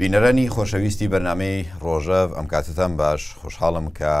بینەرانی خۆشەویستی بەرنمەی ڕۆژەڤ ئەم کاتتان باش خۆشحاڵم کە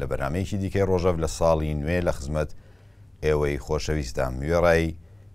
لە بەرنمەیەکی دیکەی ڕۆژەڤ لە ساڵی نوێ لە خزمەت ئێوەی خۆشەویستدام وێڕای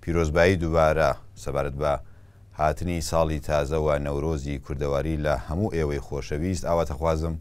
پیرۆزبایی دووبارە سەبارەت بە هاتنی ساڵی تازەوە نەورۆزی کوردەواری لە هەموو ئێوەی خۆشەویست ئاواتەخوازم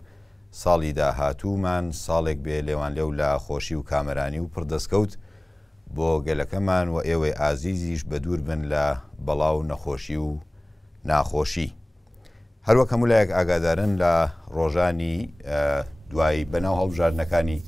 ساڵی داهاتوومان ساڵێک بێ لێوان لێو لە خۆشی و کامەرانی و پڕدەستکەوت بۆ گەلەکەمان و ئێوەی ئازیزیش بە دوور بن لە بەڵاو نەخۆشی و ناخۆشی هەروەک هەموو لایەک ئاگادارن لە ڕۆژانی دوایی بەناو هەڵبژاردنەکانی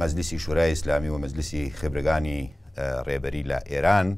مەزلیسی شورای ئیسلامی و مەزلیسی خبرگانی ڕێبەری لە ئێران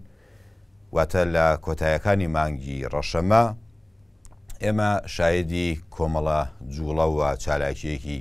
واتە لە کۆتایەکانی مانگی ڕەشەمە ئێمە شایدی کۆمەڵە جوڵە و چالاکیەکی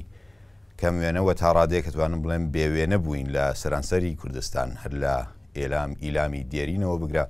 کەم وێنەوە تا ڕادێک کەتوانم بڵێم بێوێنە بووین لە سەرانسەری کوردستان هەر لە ئێلام ئیلامی دێرینەوە بگرە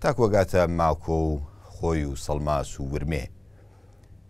تاکو ئەگاتە ماکۆ و خۆی و سەڵماس و ورمێ.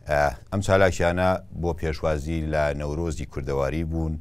ئه ئەم چالاکیانە بۆ پێشوازی لە نەورۆزی کوردەواری بوون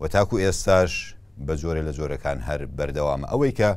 و تاکو ئێستاش بە جۆرێ لە جۆرەکان هەر بەردەوامە ئەوەی کە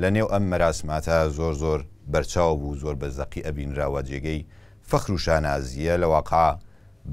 لە نێو ئەم مەراسماتە زۆر زۆر بەرچاو بوو زۆر بە زەقی ئەبینرا و جێگەی فەخر و شانازییە لە واقع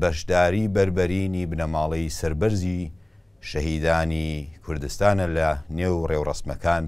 بەشداری بەربەرینی بنەماڵەی سەربەرزی شەهیدانی کوردستانە لە نێو ڕێوڕەسمەکان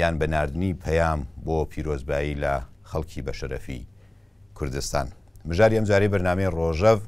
یان بە ناردنی پەیام بۆ پیرۆزبایی لە خەڵکی بەشەرەفی کوردستان. مژاری ئەمجارەی بەرنامەی ڕۆژەڤ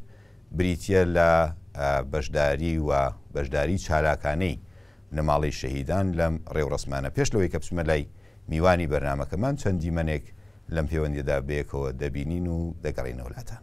بریتییە لە بەشداری و بەشداری چالاکانەی بنەماڵەی شەهیدان لەم ڕێوڕەسمانە. پێش لەوەی کە بچمە لای میوانی بەرنامەکەمان چەند دیمەنێک لەم پێوەندییەدا بەیەکەوە دەبینین و دەگەڕێینەوە لاتان.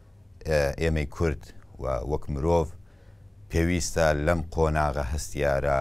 ئێمەی کورد و وەک مرۆڤ پێویستە لەم قۆناغە هەستیارە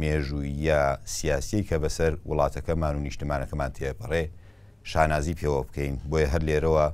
مێژووییە سیاسیەی کە بەسەر وڵاتەکەمان و نیشتمانەکەمان تێپەڕێ شانازی پێوە بکەین بۆیە هەر لێرەوە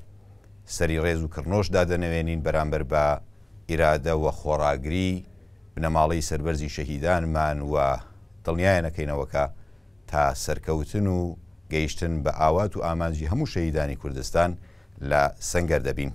سەری ڕێز و کڕنۆش دادەنەوێنین بەرامبەر بە ئیرادە و خۆڕاگری بنەماڵەی سەربەرزی شەهیدانمان و دڵنیایەنەکەینەوەکە تا سەرکەوتن و گەیشتن بە ئاوات و ئامانجی هەموو شەهیدانی کوردستان لە سەنگەر دەبین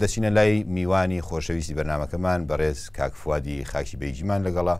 دەچینە لای میوانی خۆشەویستی بەرنمەکەمان بەڕێز کاک فوادی خاکی بەیجیمان لەگەڵا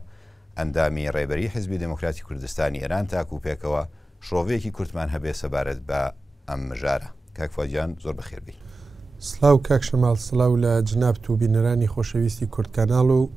ئەندامی ڕێبەری حزبی دموکراتی کوردستانی ئێران تاکو پێکەوە شڕۆڤەیەکی کورتمان هەبێ سەبارەت بە ئەم مژارە کاک فوادیان زۆر بەخێربی سلااو کاک شەماڵ سلااو لە جنابت و بینەرانی خۆشەویستی کوردکاناڵ و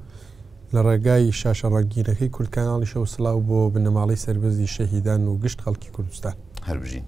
لە ڕێگای شاشە ڕەنگینەکەی کوردکاناڵیشەوە سڵاو بۆ بنەماڵەی سەربەزی شەهیدان و گشت خەڵکی کوردستان. هەربژین.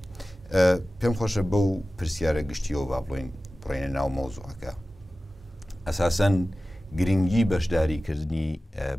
پێم خۆشە بەو پرسیارە گشتیەوە با بڵێین بڕێنە ناو مەوزوعەکە. ئەساسەن گرنگی بەشداریکردنی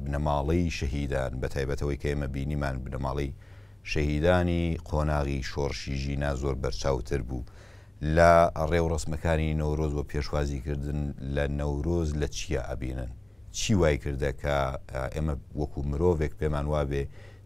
بنەماڵەی شەهیدان بە تایبەتەوەی کە ئێمە بینیمان بنەماڵەی شەهیدانی قۆناغی شۆڕشی ژینا زۆر بەرچاوتر بوو لە ڕێ و ڕەسمەکانی نەورۆز و پێشوازی کردن لە نەورۆز لە چیا ئەبینن؟ چی وای کردە کە ئێمە وەکو مرۆڤێک پێمان وابێ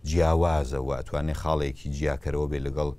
جیاوازە و ئەتوانێ خاڵێکی جیاکەرەوە بێ لەگەڵ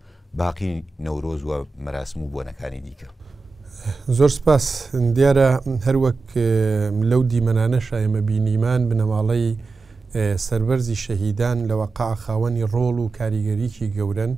باقی نەورۆز و مەراسم و بۆنەکانی دیکە؟ زۆر سپاس دیارە هەروەک لەو دیمەنانە شایمە بینیمان بنەماڵەی سربەرزی شەهیدان لەوە قاعخاوەنی ڕۆڵ و کاریگەریکی گەورن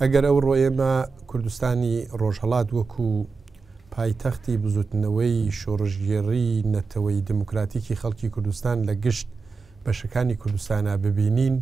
ئەگەر ئەوڕۆ ئێمە کوردستانی ڕۆژهەڵات وەکو پایتەختی بزوتنەوەی شۆڕشگێڕی نەتەوەی دموکراتیکی خەڵکی کوردستان لە گشت بەشەکانی کوردستانە ببینین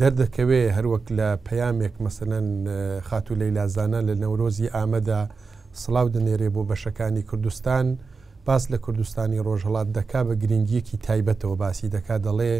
دەردەکەوێ هەروەک لە پەیامێک مەسەەن خاتو لەیلازانە لە نەورۆزی ئامەدا سڵاو دەنێرێ بۆ بەشەکانی کوردستان باس لە کوردستانی ڕۆژهەڵات دەکا بە گرنگییەکی تایبەتەوە باسی دەکا دەڵێ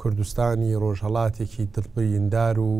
کوردستانی ڕۆژهەڵاتێکی دڵبریندار و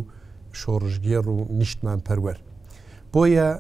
شۆڕشگێڕ و نیشتمان پەروەر بۆیە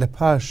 لە پاش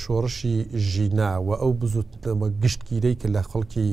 شۆڕشی ژینا و ئەو بزوتنەوە گشتگیرەی کە لە خەڵکی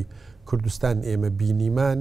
کوردستان ئێمە بینیمان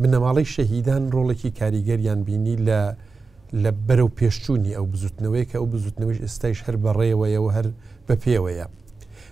بنەماڵەی شەهیدان ڕۆڵێکی کاریگەریان بینی لە لە بەرەو پێشچوونی ئەو بزوتنەوەی کە ئەو بزوتنەوەش ئێستایش هەر بەڕێوەیەوە هەر بە پێوەیە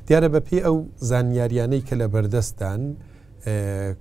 دیارە بە پێ ئەو زانیاریانەی کە لە بەردەستدان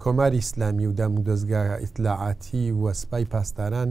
کۆماری ئیسلامی و دام و دەستگا ئیتلاعاتی و سپای پاسداران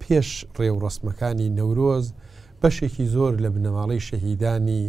پێش ڕێوڕسمەکانی نەورۆز بەشێکی زۆر لە بنەماڵەی شەهیدانی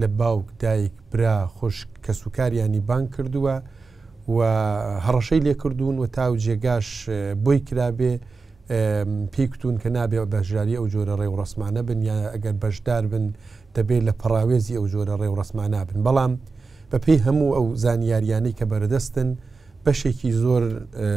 لە باوک، دایک، برا، خوشک، کەسوکاریانی بانگ کردووە و هەڕەشەی لێکردوون و تاو جێگاش بۆی کرابێ پێی کوتون کە نابێ و بەژاری ئەو جۆرە ڕێ و ڕسمانە بن یا ئەگەر بەشدار بن دەبێت لە پەراوێزی ئەو جۆرە ڕێ و ڕسمانە بن بەڵام بەپێی هەموو ئەو زانیاریانەی کە بەردەستن بەشێکی زۆر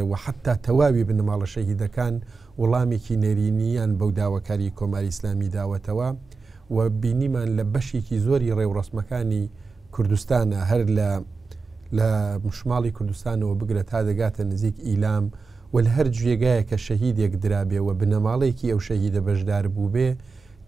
و حتا تەواوی بنەماڵە شەهیدەکان وڵامێکی نەرێنییان بەو داواکاریی کۆماری ئیسلامی داوەتەوە و بینیمان لە بەشێکی زۆری ڕێوڕەسمەکانی کوردستانە هەر لە لە مشماڵی کوردستانەوە بگرە تا دەگاتە نزیک ئیلام و لە هەر جێگایە کە شەهیدێک درابێ و بنەماڵەیەکی ئەو شەهیدە بەشدار بووبێ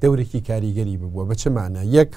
دەورێکی کاریگەری ببووە بە چمانە یەک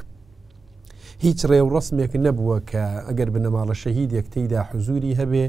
هیچ ڕێوڕەسمێک نەبووە کە ئەگەر بنەماڵە شەهیدێک تێیدا حزوری هەبێ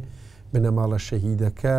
بنەماڵە شەهیدەکە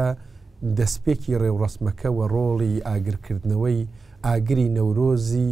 دەستپێکی ڕێوڕسمەکە و ڕۆڵی ئاگرکردنەوەی ئاگری نەورۆزی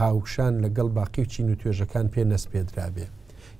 هاوشان لەگەڵ باقی و چین و توێژەکان پێ نەسپێدرابێ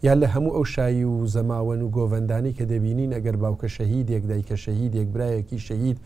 یا لە هەموو ئەو شایی و زەماوەن و گۆڤندانی کە دەبینین ئەگەر باوکە شەهیدێک دایکە شەهیدێک برایەکی شەهید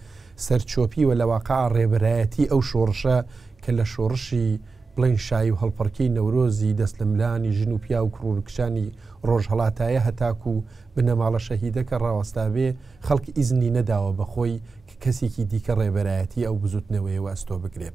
سەرچۆپی و لەواقع ڕێبەرایەتی ئەو شۆڕشە کە لە شۆڕشی بڵێین شایی و هەڵپەڕکێی نەورۆزی دەست لە ملانی ژن و پیاو کوڕو کچانی ڕۆژهەڵاتایە تاکو بنەماڵە شەهیدەکە ڕاوەستاێ خەڵک ئیزنی نەداوە بە خۆی کە کەسێکی دیکە ڕێبەرایەتی ئەو بزوتنەوەیە وەئەستۆ بگرێ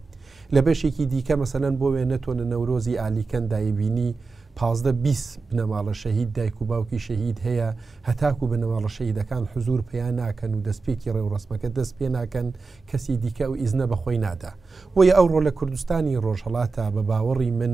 لە بەشێکی دیکە مەسەلەن بۆ وێ نەتۆنە نەورۆزی ئالیکەن دایبینی پازدە بیست بنەماڵە شەهید دایک و باوکی شەهید هەیە هەتاکو بنەماڵە شەهیدەکان حزور پێیان ناکەن و دەستپێکی ڕێوڕسمەکە دەست پێ ناکەن کەسی دیکە و ئیزنە بەخۆی نادا بۆیە ئەوڕۆ لە کوردستانی ڕۆژهەڵاتا بە باوەڕی من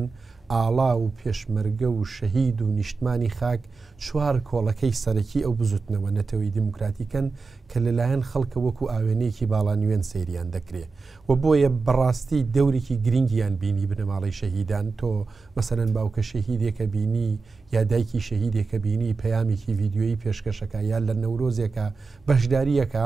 ئاڵا و پێشمەرگە و شەهید و نیشتمانی خاک چوار کۆڵەکەی سەرەکی ئەو بزوتنەوە نەتەوەی دیموکراتیکەن کە لەلایەن خەڵکە وەکو ئاوێنەیەکی باڵانوێن سەیریان دەکرێ و بۆیە بەڕاستی دەورێکی گرینگیان بینی بنەماڵەی شەهیدان تۆ مەسەلەن باوکە شەهیدێکە بینی یا دایکی شەهیدێکە بینی پەیامێکی ڤیدیۆیی پێشکەشەکە یا لە نەورۆزێکە بەشدارییەکە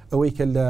ئەوەی کە لە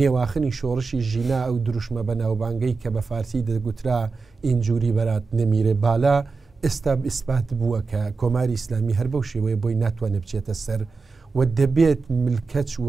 نێواخنی شۆڕشی ژینا ئەو دروشمە بە ناوبانگەی کە بە فارسی دەگوترا ئینجوری بەرات نەمیرێ بالا ئێستا ئیسپات بووە کە کۆماری ئیسلامی هەر بەو شێوەیە بۆی ناتوانێت بچێتە سەر و دەبێت ملکەچ و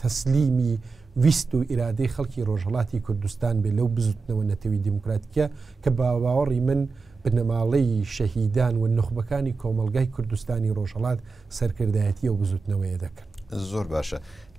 تەسلیمی ویست و ئیرادەی خەڵکی ڕۆژهڵاتی کوردستان بێ لەو بزوتنەوە نەتەوی دیموکراتیکە کە باواوەڕی من بنەماڵەی شەهیدان و نخبەکانی کۆمەلگای کوردستانی ڕۆژهڵات سەرکردایەتی ئەو بزوتنەوەیە دەکەن زۆر باشە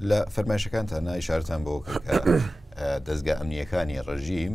لە فەرمایشەکانتان نایشارتان بۆ کە دەستگا ئەمنیەکانی ڕژیم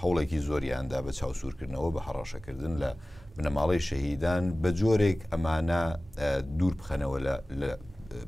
هەوڵێکی زۆریاندا بە چاوسورکردنەوە بە هەڕەشەکردن لە بنەماڵەی شەهیدان بە جۆرێک ئەمانە دوور بخەنەوە لە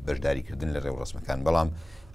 بەشداریکردن لە ڕێوڕسمەکان بەڵام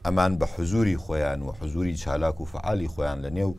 ئەمان بە حزوری خۆیان و حزوری چالاک و فعالی خۆیان لە نێو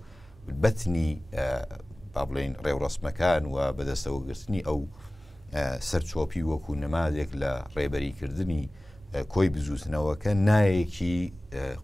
بەتنی با بڵین ڕێوڕسمەکان و بەدەستەوە گرتنی ئەو سەرچۆپی وەکو نمادێک لە ڕێبەریکردنی کۆی بزوتنەوەکە نایەکی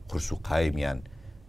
قرس و قایمیان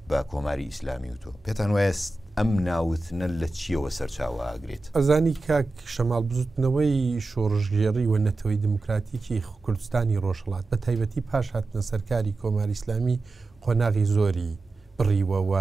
بە کۆماری ئیسلامی و تۆ پێتان وایە ئەم ناوتنە لە چیەوە سەرچاوە ئاگرێت ئەزانی کاک شەماڵ بزوتنەوەی شۆڕژگێڕی و نەتەوەی دموکراتیکی کوردستانی ڕۆژهڵات بە تایبەتی پاش هاتنە سەرکاری کۆماری ئیسلامی قۆناغی زۆری بڕیوە و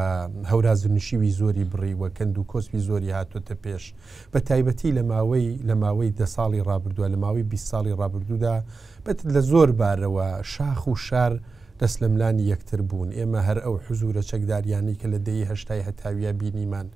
هەوراز و نشیوی زۆری بڕیوە، کەند و کۆسپی زۆری هاتۆتە پێش، بە تایبەتی لە ماوەی لە ماوەی دە ساڵی ڕابردووە، لە ماوەی بیست ساڵی ڕابردوودا بە لە زۆر بارەوە شاخ و شار دەستلەملانی یەکتر بوون، ئێمە هەر ئەو حزوورە چەکدارییانەی کە لە دەیەی هەشتای هەتاوییە بینیمان،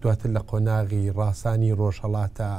دواتر لە قۆناغی ڕاسانی ڕۆژهەڵاتا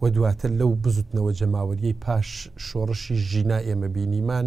و دواتر لەو بزوتنەوە جەماوەرییەی پاش شۆڕشی ژینا ئێمە بینیمان،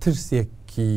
ترسێکی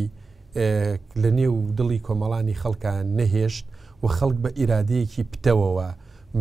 لە نێو و دڵی کۆمەڵانی خەڵکە نەهێشت و خەڵک بە ئیرادەیەکی پتەوەوە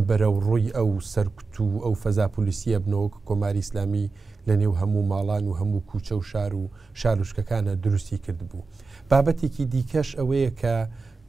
بەرە و ڕووی ئەو سەرکوت و ئەو فەزا پلیسیە بنەوە کە کۆماری ئیسلامی لە نێو هەموو ماڵان و هەموو کوچە و شار و شارلوچکەکانە دروستی کرد بوو بابەتێکی دیکەش ئەوەیە کە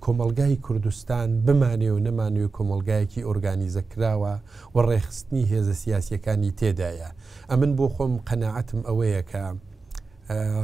کۆمەلگای کوردستان بمانێ و نەمانوێ کۆمەلگایەکی ئۆرگانیزە کراوە و ڕێخستنی هێزە سیاسیەکانی تێدایە ئەمن بۆ خۆم قەنەعەتم ئەوەیە کە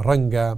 ڕەنگە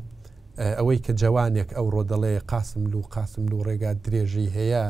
ئەوەی کە جەوانێک ئەوڕۆ دەڵێ قاسملوو قاسملوو ڕێگات درێژەی هەیە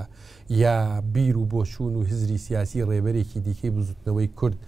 یا بیر و بۆچوون و هزری سیاسی ڕێبەرێکی دیکەی بزوتنەوەی کورد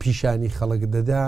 پیشانی خەڵک دەدا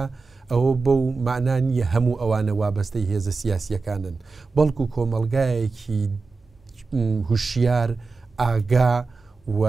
ئەوە بەو معنا نییە هەموو ئەوانە وابەستەی هێزە سیاسیەکانن بەڵکو کۆمەلگایەکی هوشیار ئاگا و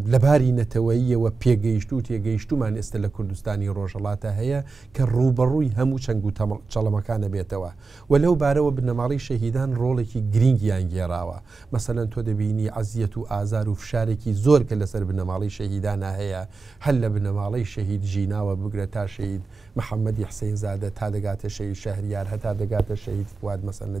لە باری نەتەوەییەوە پێگەیشت و تێگەیشتومان ئێستا لە کوردستانی ڕۆژەڵاتە هەیە کە ڕووبەڕووی هەموو چەنگ و چەڵەمەکانە بێتەوە و لەو بارەوە بنەماڵی شەهیدان ڕۆڵێکی گرنگیان گێراوە مەسەەن تۆ دەبینی عزیەت و ئازار و فشارێکی زۆر کە لەسەر بنەماڵی شەهیدانە هەیە هەل لە بنەماڵی شەهید ژیناوە بگرە تا شەید محەممەدی حسین زادە تا دەگاتە شەید شەهریار هەتا دەگاتە شەید فواد مەسەن لە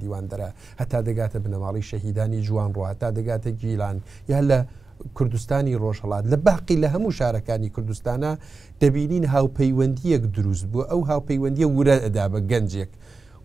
دیواندرا هەتا دەگاتە بنەماڵەی شەهیدانی جوانڕۆ هەتا دەگاتە گیلان یا لە کوردستانی ڕۆژهڵات لە باقی لە هەموو شارەکانی کوردستانە دەبینین هاوپەیوەندیەک دروست بوو ئەو هاوپەیوەندیە ورە ئەدا بە گەنجێک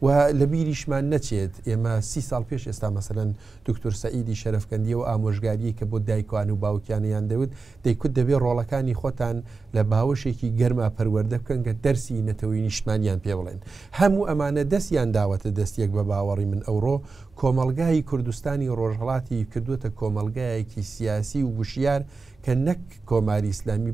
و لە بیریشمان نەچێت ئێمە سی ساڵ پێش ئێستا مەسەن دکتۆر سەعیدی شەرفکەندیەوە ئامۆژگاریە کە بۆ دایکوان و باوکیانیان دەوت دەیکوت دەبێ ڕۆڵەکانی خۆتان لە باوەشێکی گەرما پەروەردە بکەن کە دەرسی نەتەوەی نیشتمانیان پێ بڵێن هەموو ئەمانە دەستیان داوەتە دەست یەک بە باوەڕی من ئەوڕۆ کۆمەلگای کوردستانی ڕۆژهڵاتی کردوتە کۆمەلگایەکی سیاسی و وشیار کە نەک کۆماری ئیسلامی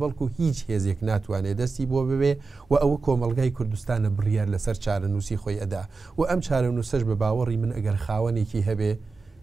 بەڵکو هیچ هێزێک ناتوانێت دەستی بۆ ببێ و ئەوە کۆمەلگای کوردستانە بڕیار لەسەر چارەنووسی خۆی ئەدا و ئەم چارەنووسش بە باوەڕی من ئەگەر خاوەنێکی هەبێ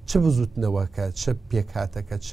چ بزوتنەوەکە، چ پێکهاتەکە، چ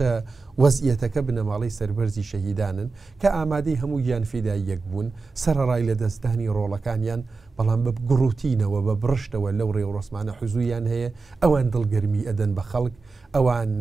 وەزعیەتەکە بنەماڵەی سەربەرزی شەهیدانن کە ئامادەی هەموو گیان فیداییەک بوون سەرەڕای لە دەستدانی ڕۆڵەکانیان بەڵام بە گڕوتینەوە بە بڕشتەوە لەو ڕێوڕسمانە حزوویان هەیە ئەوان دڵگەرمی ئەدەن بە خەڵک ئەوان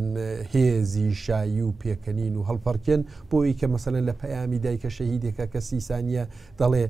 هێزی شایی و پێکەنین و هەڵپەڕکێن بۆی کە مەسەن لە پەیامی دایکە شەهیدێکە کە سیسانە دەڵێ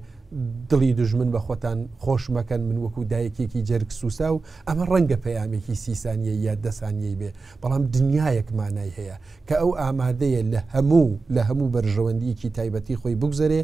دڵی دوژمن بە خۆتان خۆش مەکەن من وەکو دایکێکی جەرگ سوسا و ئەمە ڕەنگە پەیامێکی سیسانیە یا دەسانیەی بێ بەڵام دنیایەک مانای هەیە کە ئەو ئامادەیە لە هەموو لە هەموو بەرژەوەندیەکی تایبەتی خۆی بگوزەرێ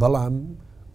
بەڵام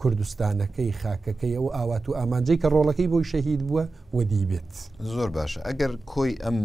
کوردستانەکەی خاکەکەی ئەو ئاوات و ئامانجەی کە ڕۆڵەکەی بۆی شەهید بووە وەدی بێت زۆر باشە ئەگەر کۆی ئەم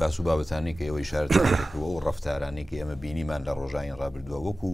باس و بابەتانی کە ئەوەی شارەوە و ڕفتارانی کە ئەمە بینیمان لە ڕۆژانی ڕابردووە وەکو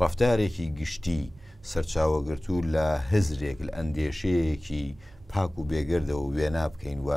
ڕەفتارێکی گشتی، سەرچاوەگرتوو لە هزرێک، لە ئەندێشەیەکی پاک و بێگەردەوە وێنا بکەین و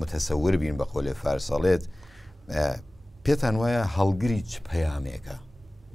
متەسەور بین، بە قەولێ فارس ئەڵێت، پێتان وایە هەڵگری چ پەیامێکە؟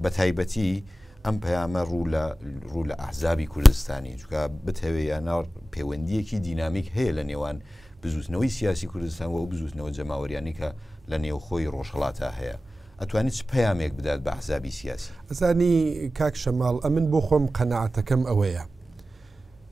بە تایبەتی ئەم پەیامە ڕوو لە ڕوو لە ئەحزابی کوردستانی، چونکە بتهەوێ یا نا پێوەندییەکی دینامیک هەیە لە نێوان بزووتنەوەی سیاسی کوردستان و ئەو بزووتنەوە جەماوەریانی کە لە نێوخۆی ڕۆژهەڵاتا هەیە. ئەتوانێت چ پەیامێک بدات بە ئەحزابی سیاسی؟ ئەزانی کاک شەماڵ ئەمن بۆ خۆم قەنەعاتەکەم ئەوەیە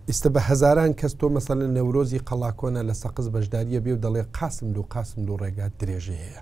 ئیستا بە هەزاران کەس تۆ مەسە لە نەورۆزی قەڵاکۆنە لە سەقز بەشداریە بێ و دەڵێ قاسم دوو قاسم دوو ڕێگات درێژەی هەیە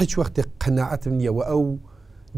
هیچ وەختێک قەنەعاتم نیەوە ئەو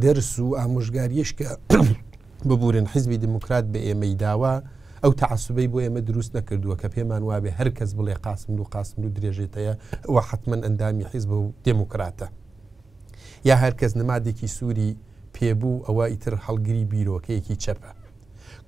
دەرس و ئامۆژگاریش کە ببورن حیزبی دموکرات بە ئێمەی داوە ئەو تعسبەی بۆ ئێمە دروست نەکردووە کە پێمان وابێ هەر کەس بڵێ قاسم و قاسم و درێژێتەیە و حتمما ئەندامی حیزب و دموکراتە یا هەر کەس نمادێکی سووری پێ بوو ئەوە ئیتر هەڵگری بیرۆکەیەکی چەپە.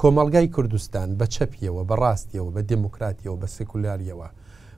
کۆمەڵگای کوردستان بە چەپیەوە، بە ڕاستیەوە، بە دێمۆکراتیەوە، بە سکولاریەوە،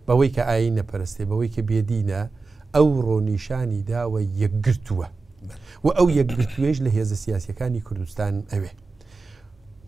بەوەی کە ئایین نەپەرستێ، بەوەی کە بێدینە، ئەوڕۆ نیشانی داوە یەکگرتووە و ئەو یەکگرتوویەیش لە هێزە سیاسیەکانی کوردستان ئەوێ.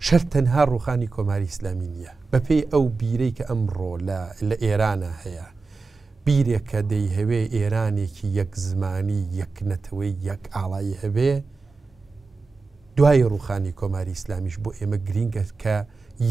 شەرت تەنها ڕووخانی کۆماری ئیسلامی نییە. بەپێی ئەو بیرەی کە ئەمڕۆ لە ئێرانە هەیە، بیرێک کە دەیهەوێ ئێرانێکی یەک زمانی، یەک نەتەوەی، یەک ئاڵای هەبێ، دوای ڕووخانی کۆماری ئیسلامیش بۆ ئێمە گرینگە کە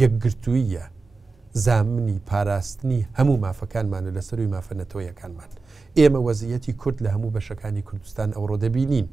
یەکگرتوویە زامنی پاراستنی هەموو مافەکانمانە لە سەروی مافە نەتەوەیەکانمان ئێمە وەزیەتی کورد لە هەموو بەشەکانی کوردستان ئەوڕۆ دەبینین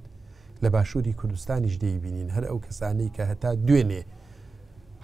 لە باشووری کوردستانیش دەیبینین هەر ئەو کەسانەی کە هەتا دوێنێ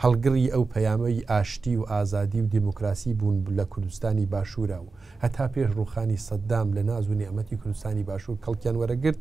هەڵگڕی ئەو پەیامەی ئاشتی و ئازادی و دیموکراسی بوون لە کوردستانی باشوورا و هەتا پێش ڕووخانی سەدام لە ناز و نیعمەتی کوردستانی باشوور کەڵکیان وەرەگرت،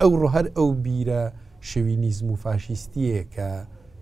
ئەوڕۆ هەر ئەو بیرە شوینیزم و فاشیستییەیە کە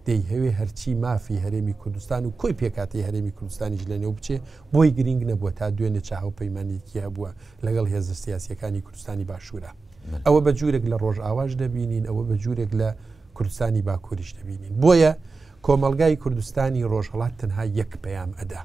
دەیهەوێ هەرچی مافی هەرێمی کوردستان و کۆی پێکهاتەی هەرێمی کوردستانیش لەنێو بچێ، بۆی گرینگ نەبووە تا دوێنێ چ هاوپەیمانییەکی هەبووە لەگەڵ هێزە سیاسییەکانی کوردستانی باشوورا. ئەوە بە جوورێک لە ڕۆژئاواش دەبینین، ئەوە بە جوورێک لە. کوردستانی باکووریش دەبینین بۆیە کۆمەلگای کوردستانی ڕۆژهڵات تەنها یەک پەیام ئەدا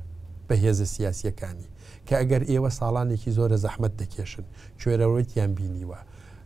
بە هێزە سیاسیەکانی کە ئەگەر ئێوە ساڵانێکی زۆرە زەحمت دەکێشن کوێرەوەیتیان بینیوە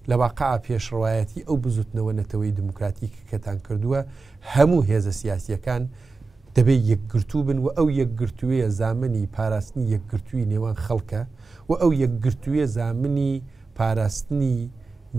لە واقع پێشڕواەتی ئەو بزوتنەوە نەتەوەی دموکراتی کەتان کردووە هەموو هێزە سیاسیەکان دەبێت یەکگرتوو بن و ئەو یەکگرتوویە زامنی پاراستنی یەکگرتووی نێوان خەڵکە و ئەو یەکگرتوویە زامنی پاراستنی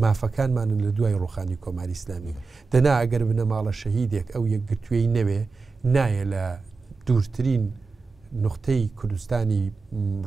مافەکانمانن لە دوای ڕوخانی کۆماری ئیسلامی دەنا ئەگەر بنەماڵە شەهیدێک ئەو یەکگرتووی نەوێ نایە لە دوورترین نقطەی کوردستانی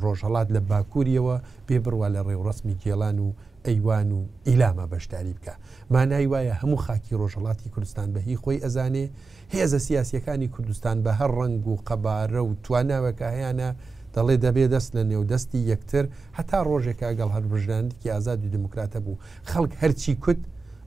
ڕۆژهڵات لە باکووریەوە بێ بڕوا لە ڕێوڕسمی گێڵان و ئەیوان و ئیلامە بەشداری بکە مانای وایە هەموو خاکی ڕۆژهڵاتی کوردستان بە هی خۆی ئەزانێ هێزە سیاسییەکانی کوردستان بە هەر ڕەنگ و قەبارە و تواناوێک کە هەیانە، دەڵێ دەبێ دەست لە نێو دەستی یەکتر، هەتا ڕۆژێک کە ئەگەڵ هەلبژرانندکی ئازاد و دێموکرات هەبوو، خەڵک هەرچی کوت،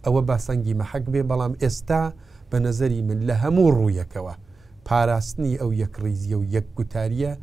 ئەوە با سەنگی مەحەک بێ، بەڵام ئێستا بە نەزەری من لە هەموو ڕوویەکەوە پاراستنی ئەو یەکڕیزییە و یەکگوتارییە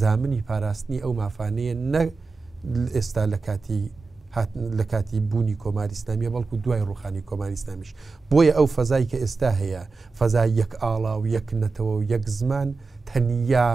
زامنی پاراستنی ئەو مافانەیە نە ئێستا لە کاتی هاتن لە کاتی بوونی کۆماری ئیسلامیە بەڵکو دوای ڕوخانی کۆماری ئیسلامیش بۆیە ئەو فەزای کە ئێستا هەیە فەزا یەک ئاڵا و یەک نەتەوە و یەک زمان تەنیا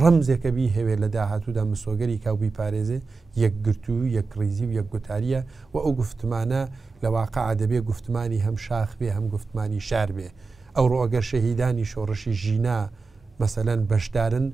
ڕەمزێکە بی هەوێ لە داهاتوودا مسۆگەری کاوبی پارێزێ یەکگرتو و یەک ڕیزی و یەک گوتاریە و ئەو گفتمانە لە واقع دەبێ گفتمانی هەم شاخ بێ هەم گفتمانی شار بێ ئەوڕۆ ئەگەر شەهیدانی شۆڕشی ژینا مەسەەن بەشدارن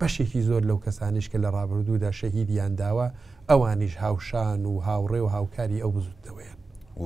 بەشێکی زۆر لەو کەسانش کە لە ڕابردوودا شەهیدیان داوە ئەوانیش هاوشان و هاوڕێ و هاوکاری ئەو بزوتنەوەیەن.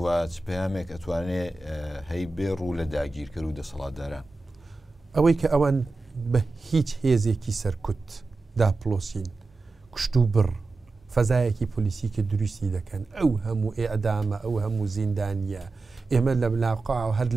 و چ پەیامێک ئەتوانێ هەی بێ ڕوو لە داگیرکەر و دەسەڵاتداران؟ ئەوەی کە ئەوان بە هیچ هێزێکی سەرکوت داپڵۆسین، کوشتوبڕ، فەزایەکی پۆلیسی کە دروستی دەکەن، ئەو هەموو ئێعدامە، ئەو هەموو زیندانییە، ئێمە لە بناقاو هەر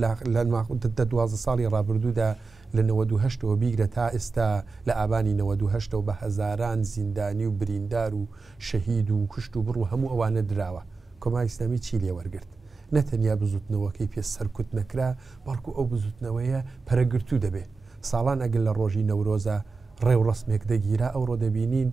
لە دوازدە ساڵی ڕابردوودا لە نەوەد و هەشت ەوە بیگرە تا ئیستا لە ئابانی نەوەد و هەشت ەوە بە هەزاران زیندانی و بریندار و شەهید و کوشت و بڕو هەموو ئەوانە دراوە کۆماری ئیسلامی چی لێ وەرگرت نە تەنیا بزوتنەوەکەی پێ سەرکوت نەکرا بەڵکو ئەو بزوتنەوەیە پەرە گرتوو دەبێ ساڵان ئەگەر لە ڕۆژی نەورۆزا ڕێ و ڕەسمێک دەگیرا ئەوڕۆ دەبینین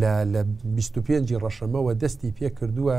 لە لە بیست و پێنج ی ڕەشەمەوە دەستی پێ کردوە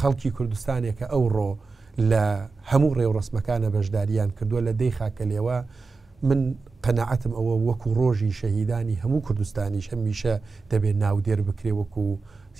خەڵکی کوردستانێ کە ئەوڕۆ لە هەموو ڕێوڕسمەکانە بەشداریان کردووە لە دەی خاکەلێوە من قەنەعەتم ئەوە وەکو ڕۆژی شەهیدانی هەموو کوردستانیش هەمیشە دەبێت ناودێر بکرێ وەکو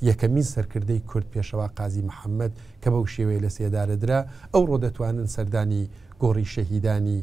یەکەمین سەرکردەی کورد پێشەوا قازی محەممەد کە بەو شێوەیە لە سێدارەدرا ئەو ڕۆ دەتوانن سەردانی گۆڕی شەهیدانی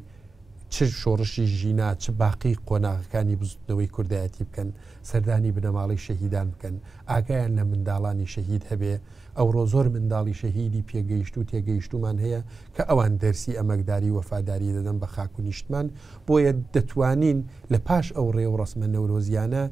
چ شۆڕشی ژینا چ باقی قۆناغەکانی بزوتنەوەی کوردایەتی بکەن سەردانی بنەماڵەی شەهیدان بکەن، ئاگایان لە منداڵانی شەهید هەبێ، ئەوڕۆ زۆر منداڵی شەهیدی پێگەیشتوو تێگەیشتوومان هەیە کە ئەوان دەرسی ئەمەکداری وەفاداری دەدەن بە خاک و نیشتمان، بۆیە دەتوانین لە پاش ئەو ڕێوڕەسمە نەورۆزیانە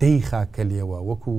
دەی خاکە لێوە وەکو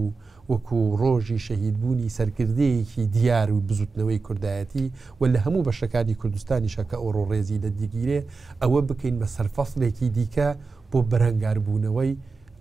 وەکو ڕۆژی شەهیدبوونی سەرکردەیەکی دیار و بزوتنەوەی کوردایەتی و لە هەموو بەشەکانی کوردستانیشە کە ئەوڕۆ ڕێزی لە دەگیرێ ئەوە بکەین بە سەرفەسڵێکی دیکە بۆ بەرەنگاربوونەوەی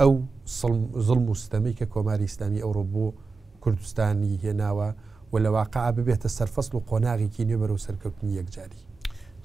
ئەو زوڵم و ستەمەی کە کۆماری ئیسلامی ئەوڕۆ بۆ کوردستانی هێناوە و لە واقع ببێتە سەرفەسل و قۆناغێکی نوێ بەرەو سەرکەوتنی یەکجاری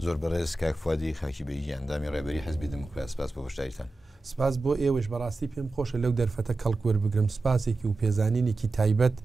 زۆر بەڕێز کاکفادی خاکی بەیگیان دامی ڕێبەری حزبی دموکرات سپاس بۆ بەشداریتان سپاس بۆ ئێوەش بەڕاستی پێم خۆشە لەو دەرفەتە کەڵک وەربگرم سپاسێکی و پێزانینێکی تایبەت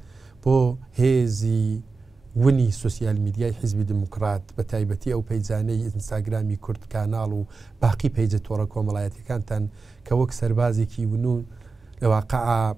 بۆ هێزی ونی سوسیال میدیای حیزبی دموکرات بە تایبەتی ئەو پەیجانەی ئینستاگرامی کورد کاناڵ و باقی پەیجە تۆڕە کۆمەڵایەتەکانتان کە وەک سەربازێکی ونوو لە واقعا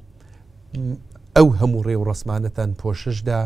ئەو هەموو ڕێ و ڕسمانەتان پۆششدا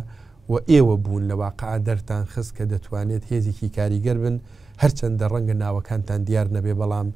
و ئێوە بوون لە واقعا دەرتان خست کە دەتوانێت هێزێکی کاریگەر بن هەرچەندە ڕەنگە ناوەکانتان دیار نەبێ بەڵام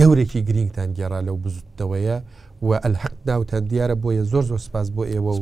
دەورێکی گرینگتان گێرا لەو بزوتنەوەیە و ئەلحق ناوتان دیارە بۆیە زۆر زۆر سپاس بۆ ئێوە و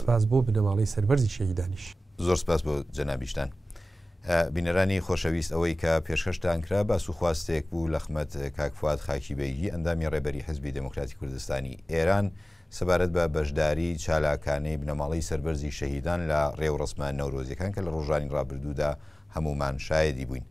سپاس بۆ بنەماڵەی سەربەرزی شەهیدانیش. زۆر سپاس بۆ جەنابیشتان. بینەرانی خۆشەویست ئەوەی کە پێشکەشتان کرا باس و خواستێک بوو لە خمەت کاکفات خاکی بەیگی ئەندامی ڕێبەری حزبی دموکراتی کوردستانی ئێران سەبارەت بە بەشداری چالاکانەی بنەماڵەی سربەرزی شەهیدان لە ڕێوڕسمە نەورۆزیەکان کە لە ڕۆژانی ڕابردوودا هەمومان شایدی بووین.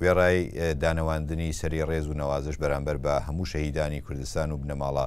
وێڕای دانەواندنی سەری ڕێز و نەوازش بەرامبەر بە هەموو شەهیدانی کوردستان و بنەماڵە